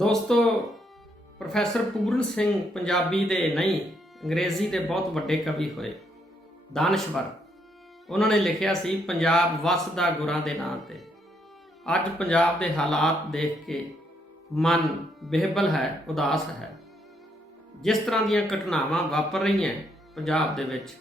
ਦੋਸਤੋ, ਪ੍ਰੋਫੈਸਰ ਪੂਰਨ ਸਿੰਘ ਪੰਜਾਬੀ ਦੇ ਨਹੀਂ, ਅੰਗਰੇਜ਼ੀ ਦੇ ਬਹੁਤ ਵੱਡੇ ਕਵੀ ਹੋਏ, ਦਾਨਸ਼ਵਰ। ਉਹਨਾਂ ਨੇ ਲਿਖਿਆ ਸੀ, ਪੰਜਾਬ ਵਸਦਾ ਗੁਰਾਂ ਦੇ ਨਾਂ ਤੇ। ਅੱਜ ਪੰਜਾਬ ਦੇ ਹਾਲਾਤ ਦੇਖ ਕੇ ਮਨ ਬੇਹਬਲ ਹੈ, ਉਦਾਸ ਹੈ। ਜਿਸ ਤਰ੍ਹਾਂ ਦੀਆਂ ਘਟਨਾਵਾਂ ਵਾਪਰ ਰਹੀਆਂ ਪੰਜਾਬ ਦੇ ਵਿੱਚ,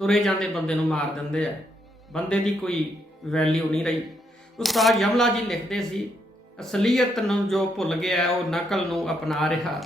ਤੁਰੇ ਜਾਂਦੇ ਬੰਦੇ ਨੂੰ ਮਾਰ ਦਿੰਦੇ ਆ। ਬੰਦੇ ਦੀ ਕੋਈ ਵੈਲਿਊ ਨਹੀਂ ਰਹੀ। ਉਸਤਾਦ ਯਮਲਾ ਜੀ ਲਿਖਦੇ ਸੀ ਅਸਲੀਅਤ ਨੂੰ ਜੋ ਭੁੱਲ ਗਿਆ ਉਹ ਨਕਲ ਨੂੰ ਅਪਣਾ ਰਿਹਾ।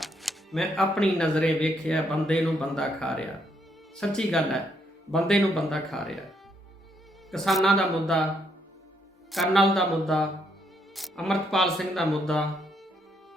ਮੈਂ ਆਪਣੀ ਨਜ਼ਰੇ ਵੇਖਿਆ, ਬੰਦੇ ਨੂੰ ਬੰਦਾ ਖਾ ਰਿਹਾ। ਸੱਚੀ ਗੱਲ ਹੈ, ਬੰਦੇ ਨੂੰ ਬੰਦਾ ਖਾ ਰਿਹਾ। ਕਿਸਾਨਾਂ ਦਾ ਮੁੱਦਾ, ਕਰਨਲ ਦਾ ਮੁੱਦਾ, ਅਮਰਤਪਾਲ ਸਿੰਘ ਦਾ ਮੁੱਦਾ,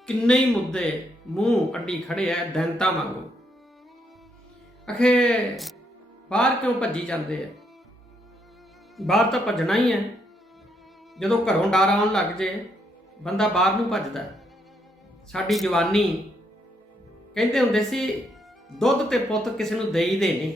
ਕਿੰਨੇ ਹੀ ਮੁੱਦੇ ਮੂੰਹ ਅੱਡੀ ਖੜੇ ਐ, ਦੈਂਤਾ ਵਾਂਗੂ। ਅਖੇ, ਬਾਹਰ ਕਿਉਂ ਭੱਜੀ ਜਾਂਦੇ ਐ? ਬਾਹਰ ਤਾਂ ਭੱਜਣਾ ਹੀ ਐ। ਜਦੋਂ ਘਰੋਂ ਡਰ ਆਉਣ ਲੱਗ ਜੇ ਬੰਦਾ ਬਾਹਰ ਨੂੰ ਭੱਜਦਾ ਸਾਡੀ ਜਵਾਨੀ ਕਹਿੰਦੇ ਹੁੰਦੇ ਸੀ, ਦੁੱਧ ਤੇ ਪੁੱਤ ਕਿਸੇ ਨੂੰ ਦੇਈਦੇ ਨਹੀਂ।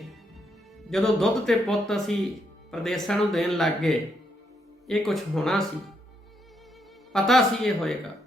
ਜਦੋਂ ਦੁੱਧ ਤੇ ਪੁੱਤ ਅਸੀਂ ਪ੍ਰਦੇਸ਼ਾਂ ਨੂੰ ਦੇਣ ਲੱਗ ਗਏ, ਇਹ ਕੁਝ ਹੋਣਾ ਸੀ। ਪਤਾ ਸੀ ਇਹ ਹੋਏਗਾ।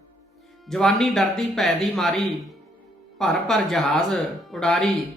ਜਵਾਨੀ ਡਰਦੀ ਭੈ ਦੀ ਮਾਰੀ, ਭਰ ਭਰ ਜਹਾਜ਼ ਉਡਾਰੀ,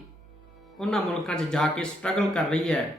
ਉਹਨਾਂ ਮੁਲਕਾਂ 'ਚ ਜਾ ਕੇ ਸਟਰਗਲ ਕਰ ਰਹੀ ਹੈ।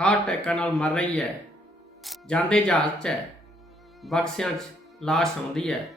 ਹਾਰਟ ਅਟੈਕਾਂ ਨਾਲ ਮਰ ਰਹੀ ਹੈ। ਜਾਂਦੇ ਜਹਾਜ਼ 'ਚ ਹੈ। ਬਕਸਿਆਂ 'ਚ ਲਾਸ਼ ਆਉਂਦੀ ਹੈ।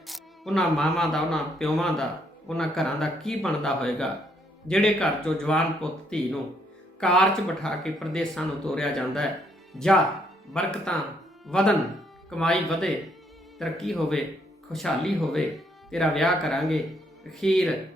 ਉਹਨਾਂ ਮਾਵਾਂ ਦਾ, ਉਹਨਾਂ ਪਿਓਵਾਂ ਦਾ, ਉਹਨਾਂ ਘਰਾਂ ਦਾ ਕੀ ਬਣਦਾ ਹੋਏਗਾ? ਜਿਹੜੇ ਘਰ 'ਚੋਂ ਜਵਾਨ ਪੁੱਤ ਧੀ ਨੂੰ ਕਾਰ 'ਚ ਬਿਠਾ ਕੇ ਪ੍ਰਦੇਸਾਂ ਨੂੰ ਤੋਰਿਆ ਜਾਂਦਾ ਹੈ, ਜਾਂ ਬਰਕਤਾਂ ਵਧਨ ਕਮਾਈ ਵਧੇ, ਤਰੱਕੀ ਹੋਵੇ, ਖੁਸ਼ਹਾਲੀ ਹੋਵੇ, ਤੇਰਾ ਵਿਆਹ ਕਰਾਂਗੇ, ਅਖੀਰ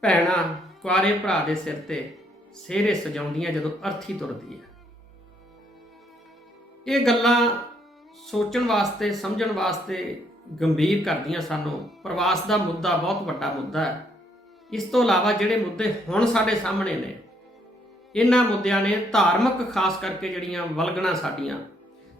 ਭੈਣਾ ਕੁਆਰੇ ਭਰਾ ਦੇ ਸਿਰ ਤੇ ਸਿਹਰੇ ਸਜਾਉਂਦੀਆਂ ਜਦੋਂ ਅਰਥੀ ਤੁਰਦੀ ਹੈ। ਇਹ ਗੱਲਾਂ ਸੋਚਣ ਵਾਸਤੇ, ਸਮਝਣ ਵਾਸਤੇ ਗੰਭੀਰ ਕਰਦੀਆਂ ਸਾਨੂੰ। ਪ੍ਰਵਾਸ ਦਾ ਮੁੱਦਾ ਬਹੁਤ ਵੱਡਾ ਮੁੱਦਾ ਹੈ। ਇਸ ਤੋਂ ਇਲਾਵਾ ਜਿਹੜੇ ਮੁੱਦੇ ਹੁਣ ਸਾਡੇ ਸਾਹਮਣੇ ਨੇ, ਇਹਨਾਂ ਮੁੱਦਿਆਂ ਨੇ ਧਾਰਮਿਕ ਖਾਸ ਕਰਕੇ ਜਿਹੜੀਆਂ ਵਲਗਣਾ ਸਾਡੀਆਂ,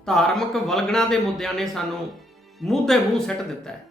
ਧਾਰਮਿਕ ਵਲਗਣਾ ਦੇ ਮੁੱਦਿਆਂ ਨੇ ਸਾਨੂੰ ਮੂੰਹ 'ਤੇ ਮੂੰਹ ਸਿੱਟ ਦਿੱਤਾ ਹੈ।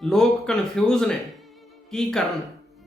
ਲੋਕ ਕਨਫਿਊਜ਼ ਨੇ, ਕੀ ਕਰਨ,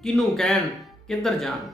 ਕਿਹਨੂੰ ਕਹਿਣ, ਕਿੱਧਰ ਜਾਣ।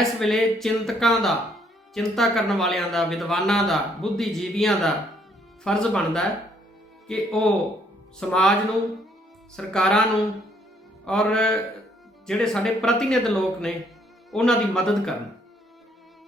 ਇਸ ਵੇਲੇ ਚਿੰਤਕਾਂ ਦਾ, ਚਿੰਤਾ ਕਰਨ ਵਾਲਿਆਂ ਦਾ, ਵਿਦਵਾਨਾਂ ਦਾ, ਬੁੱਧੀਜੀਵੀਆਂ ਦਾ ਫਰਜ਼ ਬਣਦਾ ਹੈ ਕਿ ਉਹ ਸਮਾਜ ਨੂੰ, ਸਰਕਾਰਾਂ ਨੂੰ ਔਰ ਜਿਹੜੇ ਸਾਡੇ ਪ੍ਰਤੀਨਿਧ ਲੋਕ ਨੇ, ਉਹਨਾਂ ਦੀ ਮਦਦ ਕਰਨ।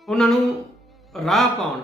ਉਹਨਾਂ ਨੂੰ ਰਾਹ ਪਾਉਣ,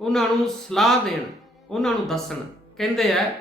ਉਹਨਾਂ ਨੂੰ ਸਲਾਹ ਦੇਣ, ਉਹਨਾਂ ਨੂੰ ਦੱਸਣ। ਕਹਿੰਦੇ ਆ,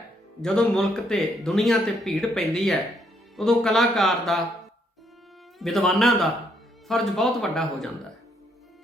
ਜਦੋਂ ਮੁਲਕ ਤੇ ਦੁਨੀਆ ਤੇ ਭੀੜ ਪੈਂਦੀ ਹੈ, ਉਦੋਂ ਕਲਾਕਾਰ ਦਾ, ਵਿਦਵਾਨਾਂ ਦਾ ਫਰਜ਼ ਬਹੁਤ ਵੱਡਾ ਹੋ ਜਾਂਦਾ ਹੈ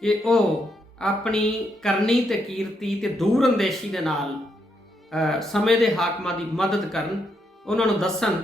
ਕਿ ਉਹ ਆਪਣੀ ਕਰਨੀ ਤੇ ਕੀਰਤੀ ਤੇ ਦੂਰ ਅੰਦੇਸ਼ੀ ਦੇ ਨਾਲ ਸਮੇਂ ਦੇ ਹਾਕਮਾਂ ਦੀ ਮਦਦ ਕਰਨ, ਉਹਨਾਂ ਨੂੰ ਦੱਸਣ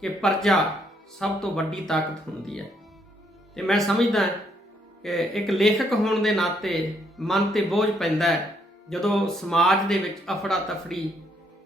ਕਿ ਪਰਜਾ ਸਭ ਤੋਂ ਵੱਡੀ ਤਾਕਤ ਹੁੰਦੀ ਹੈ। ਤੇ ਮੈਂ ਸਮਝਦਾ ਕਿ ਇੱਕ ਲੇਖਕ ਹੋਣ ਦੇ ਨਾਤੇ ਮਨ ਤੇ ਬੋਝ ਪੈਂਦਾ ਹੈ, ਜਦੋਂ ਸਮਾਜ ਦੇ ਵਿੱਚ ਅਫੜਾ ਤਫੜੀ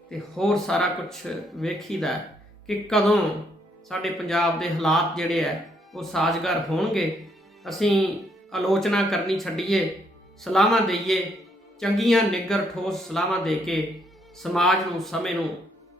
ਤੇ ਹੋਰ ਸਾਰਾ ਕੁਝ ਵੇਖੀਦਾ ਹੈ ਕਿ ਕਦੋਂ ਸਾਡੇ ਪੰਜਾਬ ਦੇ ਹਾਲਾਤ ਜਿਹੜੇ ਐ ਉਹ ਸਾਜ਼ਗਾਰ ਹੋਣਗੇ। ਅਸੀਂ ਆਲੋਚਨਾ ਕਰਨੀ ਛੱਡੀਏ, ਸਲਾਹਾਂ ਦਈਏ, ਚੰਗੀਆਂ ਨਿੱਗਰ ਠੋਸ ਸਲਾਹਾਂ ਦੇ ਕੇ ਸਮਾਜ ਨੂੰ, ਸਮੇਂ ਨੂੰ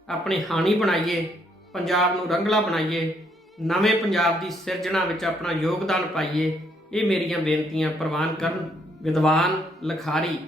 ਆਪਣੇ ਹਾਣੀ ਬਣਾਈਏ, ਪੰਜਾਬ ਨੂੰ ਰੰਗਲਾ ਬਣਾਈਏ, ਨਵੇਂ ਪੰਜਾਬ ਦੀ ਸਿਰਜਣਾ ਵਿੱਚ ਆਪਣਾ ਯੋਗਦਾਨ ਪਾਈਏ, ਇਹ ਮੇਰੀਆਂ ਬੇਨਤੀਆਂ ਪ੍ਰਵਾਨ ਕਰਨ ਵਿਦਵਾਨ ਲਖਾਰੀ।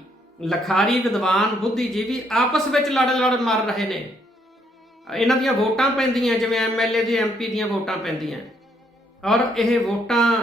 ਲਖਾਰੀ ਵਿਦਵਾਨ ਬੁੱਧੀਜੀਵੀ ਆਪਸ ਵਿੱਚ ਲੜ ਲੜ ਮਰ ਰਹੇ ਨੇ। ਇਹਨਾਂ ਦੀਆਂ ਵੋਟਾਂ ਪੈਂਦੀਆਂ, ਜਿਵੇਂ ਐਮਐਲਏ ਦੀ ਐਮਪੀ ਦੀਆਂ ਵੋਟਾਂ ਪੈਂਦੀਆਂ। ਔਰ ਇਹ ਵੋਟਾਂ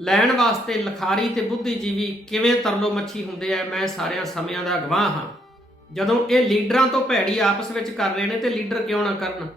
ਲੈਣ ਵਾਸਤੇ ਲਖਾਰੀ ਤੇ ਬੁੱਧੀਜੀਵੀ ਕਿਵੇਂ ਤਰਲੋ ਮੱਛੀ ਹੁੰਦੇ ਆ, ਮੈਂ ਸਾਰਿਆਂ ਸਮਿਆਂ ਦਾ ਗਵਾਹ ਹਾਂ। ਜਦੋਂ ਇਹ ਲੀਡਰਾਂ ਤੋਂ ਭੈੜੀ ਆਪਸ ਵਿੱਚ ਕਰ ਰਹੇ ਨੇ ਤੇ ਲੀਡਰ ਕਿਉਂ ਨਾ ਕਰਨ?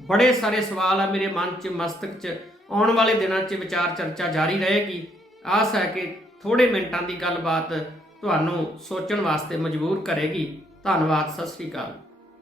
ਬੜੇ ਸਾਰੇ ਸਵਾਲ ਆ ਮੇਰੇ ਮਨ 'ਚ, ਮਸਤਕ 'ਚ। ਆਉਣ ਵਾਲੇ ਦਿਨਾਂ 'ਚ ਵਿਚਾਰ ਚਰਚਾ ਜਾਰੀ ਰਹੇਗੀ। ਆਸ ਹੈ ਕਿ ਥੋੜੇ ਮਿੰਟਾਂ ਦੀ ਗੱਲਬਾਤ ਤੁਹਾਨੂੰ ਸੋਚਣ ਵਾਸਤੇ ਮਜਬੂਰ ਕਰੇਗੀ। ਧੰਨਵਾਦ, ਸਤਿ ਸ੍ਰੀ ਅਕਾਲ।